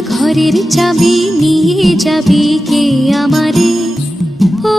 ঘরের চাবি নিয়ে যাবি কে আমারে? ও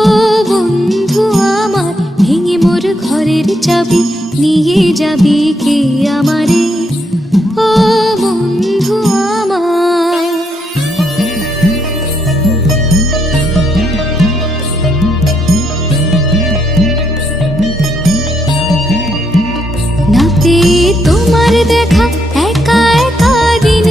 বন্ধু আমার, ভেঙে মোর ঘরের চাবি নিয়ে যাবি কে আমারে?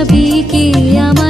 যাবি কি আমারে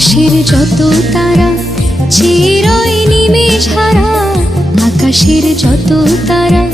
আকাশের যত তারা, চিরই নিমেষ হারা। আকাশের যত তারা,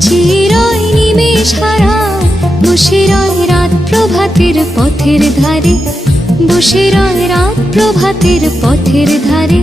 চিরই নিমেষ হারা। বসে রয় রাত প্রভাতের পথের ধারে, বসে রয় রাত প্রভাতের পথের ধারে।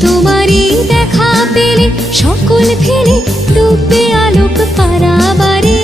তোমারই দেখা পেলে, সকল ফেলে ডুবে আলোক পারাবারে।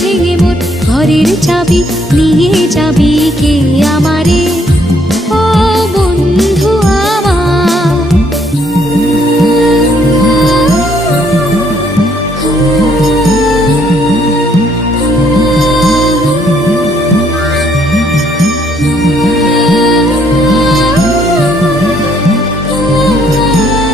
ভেঙে মোর ঘরের চাবি, নিয়ে যাবি কে আমারে?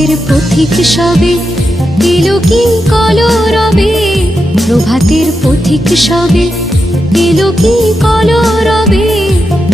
প্রভাতের পথিক সবে এলো কি কলরবে। প্রভাতের পথিক সবে এলো কি কলরবে।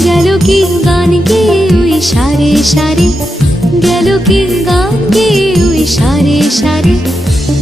গেল কি গান গে ওই সারে সারে, গেল কি গান গে ওই সারে সারে।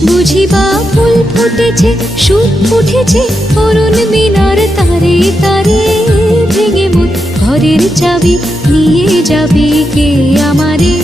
বুঝিবা ফুল ফুটেছে, সুর উঠেছে অরুণ মিনার তারে তারে। ভেঙে মোর ঘরের চাবি, নিয়ে যাবি কে আমারে?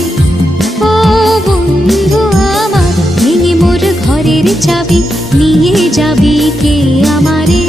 চাবি, নিয়ে যাবি কে আমারে?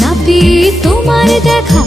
না তোমার দেখা,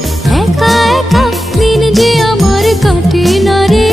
একা একা, দিন যে আমার কাটে না রে।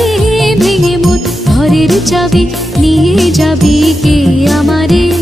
ভেঙে মোর ঘরের চাবি, নিয়ে যাবি কে আমারে?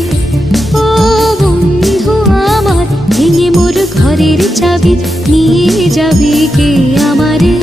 ও বন্ধু আমার, ভেঙে মোর ঘরের চাবি, নিয়ে যাবি কে আমারে?